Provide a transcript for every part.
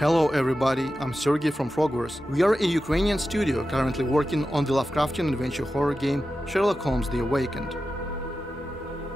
Hello everybody, I'm Sergey from Frogwares. We are a Ukrainian studio currently working on the Lovecraftian adventure horror game Sherlock Holmes The Awakened.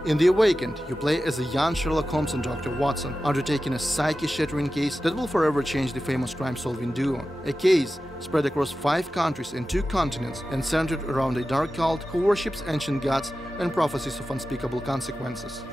In The Awakened, you play as a young Sherlock Holmes and Dr. Watson, undertaking a psyche-shattering case that will forever change the famous crime-solving duo. A case spread across five countries and two continents and centered around a dark cult who worships ancient gods and prophecies of unspeakable consequences.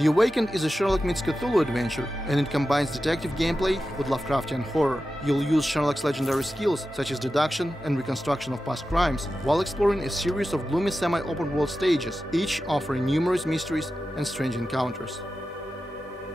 The Awakened is a Sherlock meets Cthulhu adventure, and it combines detective gameplay with Lovecraftian horror. You'll use Sherlock's legendary skills, such as deduction and reconstruction of past crimes, while exploring a series of gloomy semi-open world stages, each offering numerous mysteries and strange encounters.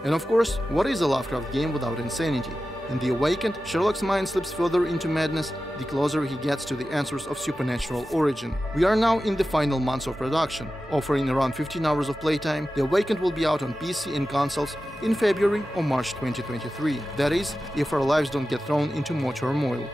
And of course, what is a Lovecraft game without insanity? In The Awakened, Sherlock's mind slips further into madness the closer he gets to the answers of supernatural origin. We are now in the final months of production. Offering around 15 hours of playtime, The Awakened will be out on PC and consoles in February or March 2023. That is, if our lives don't get thrown into more turmoil.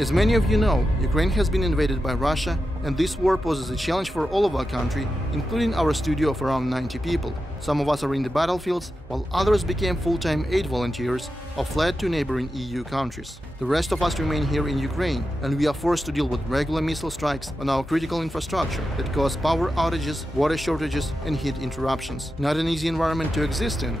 As many of you know, Ukraine has been invaded by Russia, and this war poses a challenge for all of our country, including our studio of around 90 people. Some of us are in the battlefields, while others became full-time aid volunteers or fled to neighboring EU countries. The rest of us remain here in Ukraine, and we are forced to deal with regular missile strikes on our critical infrastructure that cause power outages, water shortages, and heat interruptions. Not an easy environment to exist in,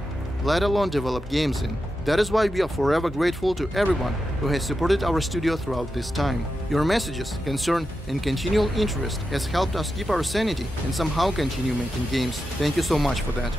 let alone develop games in. That is why we are forever grateful to everyone who has supported our studio throughout this time. Your messages, concern, and continual interest has helped us keep our sanity and somehow continue making games. Thank you so much for that.